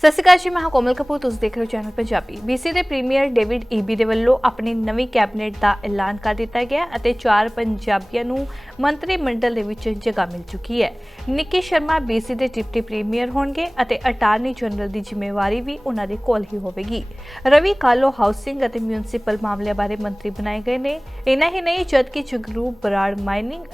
ਸਤਿ ਸ਼੍ਰੀ ਅਕਾਲ ਜੀ, ਮੈਂ ਹਾਂ ਕੋਮਲ ਕਪੂਰ, ਤੁਸੀਂ ਦੇਖ ਰਹੇ ਹੋ ਚੈਨਲ ਪੰਜਾਬੀ। ਬੀਸੀ ਦੇ ਪ੍ਰੀਮੀਅਰ ਡੇਵਿਡ ਈਬੀ ਦੇ ਵੱਲੋਂ ਆਪਣੀ ਨਵੀਂ ਕੈਬਨਿਟ ਦਾ ਐਲਾਨ ਕਰ ਦਿੱਤਾ ਗਿਆ ਅਤੇ ਚਾਰ ਪੰਜਾਬੀਆਂ ਨੂੰ ਮੰਤਰੀ ਮੰਡਲ ਦੇ ਵਿੱਚ ਜਗ੍ਹਾ ਮਿਲ ਚੁੱਕੀ ਹੈ। ਨਿੱਕੀ ਸ਼ਰਮਾ ਬੀਸੀ ਦੇ ਡਿਪਟੀ ਪ੍ਰੀਮੀਅਰ ਹੋਣਗੇ ਅਤੇ ਅਟਾਰਨੀ ਜਨਰਲ ਦੀ ਜ਼ਿੰਮੇਵਾਰੀ ਵੀ ਉਹਨਾਂ ਦੇ ਕੋਲ ਹੀ ਹੋਵੇਗੀ। ਰਵੀ ਕਾਲੋ ਹਾਊਸਿੰਗ ਅਤੇ ਮਿਊਨਿਸਪਲ ਮਾਮਲਿਆਂ ਬਾਰੇ ਮੰਤਰੀ ਬਣਾਏ ਗਏ ਨੇ। ਇਨਾ ਹੀ ਨਹੀਂ, ਜਦਕਿ ਜਗਰੂਪ ਬਰਾੜ ਮਾਈਨਿੰਗ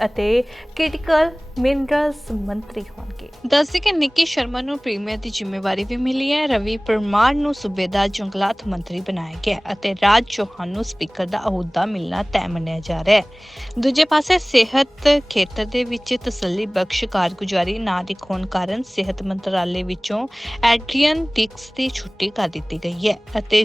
ਅਤੇ ਕ੍ਰਿਟੀਕਲ ਮਿਨਰਲਸ ਮੰਤਰੀ ਹੋਣਗੇ। ਦੱਸਦੇ ਕਿ ਨਿੱਕੀ ਸ਼ਰਮਾ ਨੂੰ ਪ੍ਰੀਮੀਅਰ ਦੀ ਜ਼ਿੰਮੇਵਾਰੀ ਵੀ ਮਿਲੀ ਹੈ। ਰਵੀ ਪਰਮਾਰ ਨੂੰ ਸੂਬੇਦਾਰ ਜੰਗਲਾਤ ਮੰਤਰੀ ਬਣਾਇਆ ਗਿਆ ਅਤੇ ਰਾਜ ਚੌਹਾਨ ਨੂੰ ਸਪੀਕਰ ਦਾ ਅਹੁਦਾ ਮਿਲਣਾ ਤੈਅ ਮੰਨਿਆ ਜਾ ਰਿਹਾ ਹੈ। ਦੂਜੇ ਪਾਸੇ ਸਿਹਤ ਖੇਤਰ ਦੇ ਵਿੱਚ ਤਸੱਲੀ ਬਖਸ਼ ਕਾਰਗੁਜ਼ਾਰੀ ਨਾ ਦਿਖਾਉਣ ਕਾਰਨ ਸਿਹਤ ਮੰਤਰਾਲੇ ਵਿੱਚੋਂ ਐਡਰੀਅਨ ਟਿਕਸ ਦੀ ਛੁੱਟੀ ਕਰ ਦਿੱਤੀ ਗਈ ਹੈ ਅਤੇ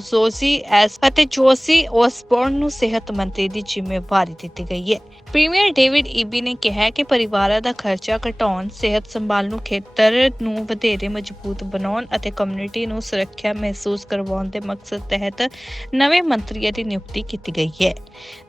ਜ਼ੋਜ਼ੀ ਐਸ ਅਤੇ ਜੋਸੀ ਓਸਬੋਰਨ ਨੂੰ ਸਿਹਤ ਮੰਤਰੀ ਦੀ ਜ਼ਿੰਮੇਵਾਰੀ ਦਿੱਤੀ ਗਈ ਹੈ। ਪ੍ਰੀਮੀਅਰ ਡੇਵਿਡ ਈਬੀ ਨੇ ਕਿਹਾ ਕਿ ਪਰਿਵਾਰਾਂ ਦਾ ਖਰਚਾ ਘਟਾਉਣ, ਸਿਹਤ ਸੰਭਾਲ ਨੂੰ ਖੇਤਰ ਨੂੰ ਵਧੇਰੇ ਮਜ਼ਬੂਤ ਬਣਾਉਣ ਅਤੇ ਕਮਿਊਨਿਟੀ ਨੂੰ ਸੁਰੱਖਿਆ ਮਹਿਸੂਸ ਕਰਵਾਉਣ ਦੇ ਮਕਸਦ ਤਹਿਤ ਨਵੇਂ ਮੰਤਰੀਆਂ ਦੀ ਨਿਯੁਕਤੀ ਕੀਤੀ ਗਈ ਹੈ।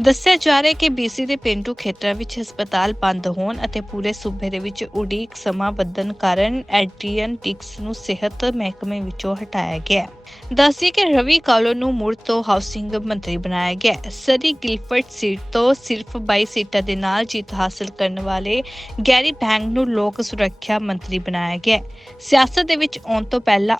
ਦੱਸਿਆ ਜਾ ਰਿਹਾ ਕਿ ਬੀਸੀ ਦੇ ਪਿੰਡੂ ਖੇਤਰਾਂ ਵਿੱਚ ਹਸਪਤਾਲ ਬੰਦ ਹੋਣ ਅਤੇ ਪੂਰੇ ਸੂਬੇ ਦੇ ਵਿੱਚ ਉਡੀਕ ਸਮਾਂ ਵਧਣ ਕਾਰਨ ਐਡਰੀਅਨ ਟਿਕਸ ਨੂੰ ਸਿਹਤ ਮਹਿਕਮੇ ਵਿੱਚੋਂ ਹਟਾਇਆ ਗਿਆ ਹੈ। ਦੱਸੀ ਕਿ ਰਵੀ ਕਾਲੋ ਨੂੰ ਮੁੜ ਤੋਂ ਹਾਊਸਿੰਗ ਮੰਤਰੀ ਬਣਾਇਆ ਗਿਆ ਸਰੀ ਗਿਲਫਰਡ ਸੀਟ ਤੋਂ ਸਿਰਫ 22 ਸੀਟ ਦੇ ਨਾਲ ਜਿੱਤ ਹਾਸਲ ਕਰਨ ਵਾਲੇ ਗੈਰੀ ਬੈਂਗ ਨੂੰ ਲੋਕ ਸੁਰੱਖਿਆ ਮੰਤਰੀ ਬਣਾਇਆ ਗਿਆ ਹੈ। ਸਿਆਸਤ ਦੇ ਵਿੱਚ ਆਉਣ ਤੋਂ ਪਹਿਲਾਂ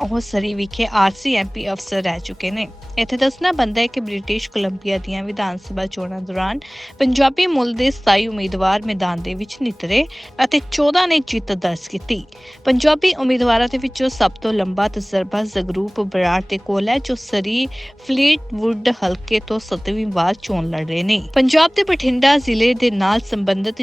ਉਹ ਸਰੀ ਵਿਖੇ ਆਰਸੀਐਮਪੀ ਅਫਸਰ ਰਹਿ ਚੁੱਕੇ ਨੇ। ਇੱਥੇ ਦੱਸਣਾ ਬੰਦਾ ਹੈ ਕਿ ਬ੍ਰਿਟਿਸ਼ ਕੋਲੰਬੀਆ ਦੀਆਂ ਵਿਧਾਨ ਸਭਾ ਚੋਣਾਂ ਦੌਰਾਨ ਪੰਜਾਬੀ ਮੁੱਲ ਦੇ 27 ਉਮੀਦਵਾਰ ਮੈਦਾਨ ਦੇ ਵਿੱਚ ਨਿਤਰੇ ਅਤੇ 14 ਨੇ ਜਿੱਤ ਦਰਜ ਕੀਤੀ। ਪੰਜਾਬੀ ਉਮੀਦਵਾਰਾਂ ਦੇ ਵਿੱਚੋਂ ਸਭ ਤੋਂ ਲੰਬਾ ਤਜਰਬਾ ਜ਼ਗਰੂਪ ਬਰਾੜ ਦੇ ਕੋਲ ਹੈ, ਜੋ ਸਰੀ ਫਲੀਟਵੁੱਡ ਹਲਕੇ ਤੋਂ 7ਵੀਂ ਵਾਰ ਚੋਣ ਲੜ ਰਹੇ ਨੇ। ਪੰਜਾਬ ਦੇ ਬਠਿੰਡਾ ਜ਼ਿਲ੍ਹੇ ਦੇ ਨਾਲ ਸੰਬੰਧਿਤ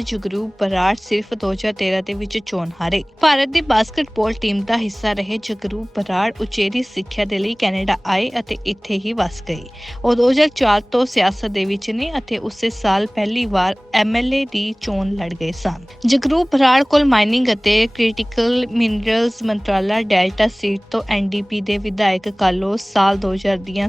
ਜਗਰੂ ਬਰਾੜ ਸਿਰਫ 2013 ਦੇ ਵਿੱਚ ਚੋਣ ਹਾਰੇ। ਭਾਰਤ ਦੀ ਬਾਸਕਟਬਾਲ ਟੀਮ ਦਾ ਹਿੱਸਾ ਰਹੇ ਜਗਰੂ ਬਰਾੜ ਉਚੇਰੀ ਸਿੱਖਿਆ ਦੇ ਲਈ ਕੈਨੇਡਾ ਆਏ ਅਤੇ ਇੱਥੇ ਹੀ ਵਸ ਗਏ। ਉਹ 2004 ਤੋਂ ਸਿਆਸਤ ਦੇ ਵਿੱਚ ਨੇ ਅਤੇ ਉਸੇ ਸਾਲ ਪਹਿਲੀ ਵਾਰ ਐਮਐਲਏ ਦੀ ਚੋਣ ਲੜ ਗਏ ਸਨ। ਜਗਰੂ ਬਰਾੜ ਕੋਲ ਮਾਈਨਿੰਗ ਅਤੇ ਕ੍ਰਿਟੀਕਲ ਮਿਨਰਲਸ ਮੰਤਰਾਲਾ ਡੈਲਟਾ ਸੀਟ ਤੋਂ ਐਨਡੀਪੀ ਦੇ ਵਿਧਾਇਕ ਕਾਲੋ ਸਾਲ 2000 ਦੀਆਂ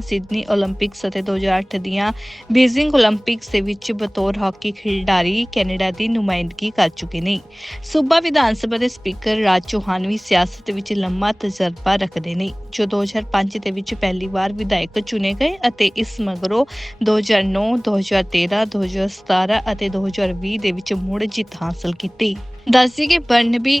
ਸਿਡਨੀ 올림픽ਸ ਅਤੇ 2008 ਦੀਆਂ ਬੀਜ਼ਿੰਗ 올림픽ਸ ਦੇ ਵਿੱਚ ਬਤੌਰ ਹਾਕੀ ਖੇਡ ਖਿਡਾਰੀ ਕੈਨੇਡਾ ਦੀ ਨੁਮਾਇੰਦਗੀ ਕਰ ਚੁੱਕੇ ਨੇ। ਸੂਬਾ ਵਿਧਾਨ ਸਭਾ ਦੇ ਸਪੀਕਰ ਰਾਜ ਚੌਹਾਨ ਵੀ ਸਿਆਸਤ ਵਿੱਚ ਲੰਮਾ ਤਜਰਬਾ ਰੱਖਦੇ ਨੇ। ਜੋ 2005 ਦੇ ਵਿੱਚ ਪਹਿਲੀ ਵਾਰ ਵਿਧਾਇਕ ਚੁਣੇ ਗਏ ਅਤੇ ਇਸ ਮਗਰੋਂ 2009 2013 2017 ਅਤੇ 2020 ਦੇ ਵਿੱਚ ਮੁੜ ਜਿੱਤ ਹਾਸਲ ਕੀਤੀ। ਦੱਸਦੀ ਕਿ ਬਰਨਬੀ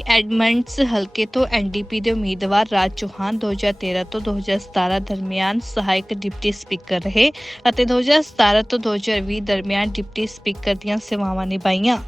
ਐਡਮੰਡਸ ਹਲਕੇ ਤੋਂ ਐਨਡੀਪੀ ਦੇ ਉਮੀਦਵਾਰ ਰਾਜ ਚੌਹਾਨ 2013 ਤੋਂ 2017 ਦਰਮਿਆਨ ਸਹਾਇਕ ਡਿਪਟੀ ਸਪੀਕਰ ਰਹੇ ਅਤੇ 2017 ਤੋਂ 2020 ਦਰਮਿਆਨ ਡਿਪਟੀ ਸਪੀਕਰ ਦੀਆਂ ਸੇਵਾਵਾਂ ਨਿਭਾਈਆਂ।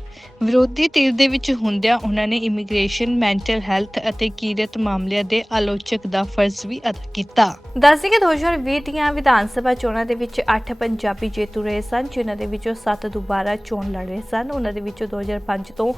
ਵਿਰੋਧੀ ਧਿਰ ਦੇ ਵਿੱਚ ਹੁੰਦਿਆਂ ਉਹਨਾਂ ਨੇ ਇਮੀਗ੍ਰੇਸ਼ਨ, ਮੈਂਟਲ ਹੈਲਥ ਅਤੇ ਕੀਰਤ ਮਾਮਲਿਆਂ ਦੇ ਆਲੋਚਕ ਦਾ ਫਰਜ਼ ਵੀ ਅਦਾ ਕੀਤਾ। ਦੱਸਦੇ ਕਿ 2020 ਦੀਆਂ ਵਿਧਾਨ ਸਭਾ ਚੋਣਾਂ ਦੇ ਵਿੱਚ 8 ਪੰਜਾਬੀ ਜੇਤੂ ਰਹੇ ਸਨ, ਜਿਨ੍ਹਾਂ ਦੇ ਵਿੱਚੋਂ 7 ਦੁਬਾਰਾ ਚੋਣ ਲੜ ਰਹੇ ਸਨ। ਉਹਨਾਂ ਦੇ ਵਿੱਚੋਂ 2005 ਤੋਂ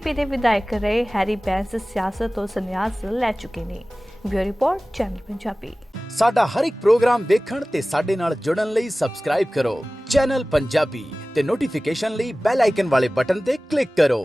ਐਨਟੀਪੀ ਦੇ ਵਿਧਾਇਕ ਰਹੇ ਹੈਰੀ ਬੈਂਸ ਸਿਆਸਤ ਤੋਂ ਸੰਨਿਆਸ ਲੈ ਚੁੱਕੇ ਨੇ। Bureau report, channel Punjabi. ਸਾਡਾ ਹਰ ਇੱਕ ਪ੍ਰੋਗਰਾਮ ਦੇਖਣ ਤੇ ਸਾਡੇ ਨਾਲ ਜੁੜਨ ਲਈ ਸਬਸਕ੍ਰਾਈਬ ਕਰੋ। ਚੈਨਲ ਪੰਜਾਬੀ ਤੇ ਨੋਟੀਫਿਕੇਸ਼ਨ ਲਈ ਬੈਲ ਆਈਕਨ ਵਾਲੇ ਬਟਨ ਤੇ ਕਲਿੱਕ ਕਰੋ।